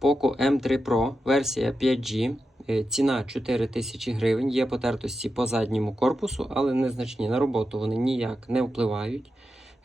Poco M3 Pro, версія 5G, е, ціна 4000 гривень. Є потертості по задньому корпусу, але незначні. На роботу вони ніяк не впливають.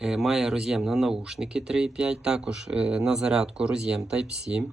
Е, Має роз'єм на наушники 3.5, також е, на зарядку роз'єм Type-C.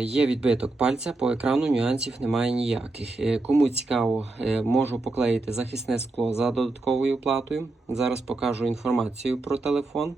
Є відбиток пальця, по екрану нюансів немає ніяких. Кому цікаво, можу поклеїти захисне скло за додатковою платою. Зараз покажу інформацію про телефон.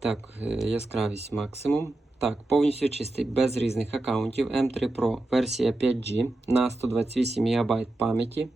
Так, е, яскравість максимум. Так, повністю чистий, без різних аккаунтів. M3 Pro версія 5G на 128 ГБ пам'яті.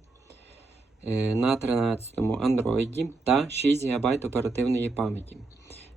е, На 13 Android та 6 ГБ оперативної пам'яті.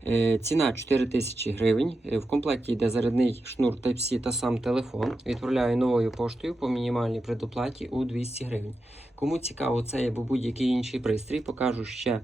Е, Ціна 4000 гривень. В комплекті йде зарядний шнур Type-C та сам телефон. Відправляю новою поштою по мінімальній предоплаті у 200 гривень. Кому цікаво цей або будь-який інший пристрій, покажу ще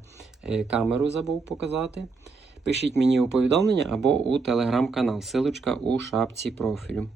камеру, забув показати. Пишіть мені у повідомлення або у телеграм-канал. Силочка у шапці профілю.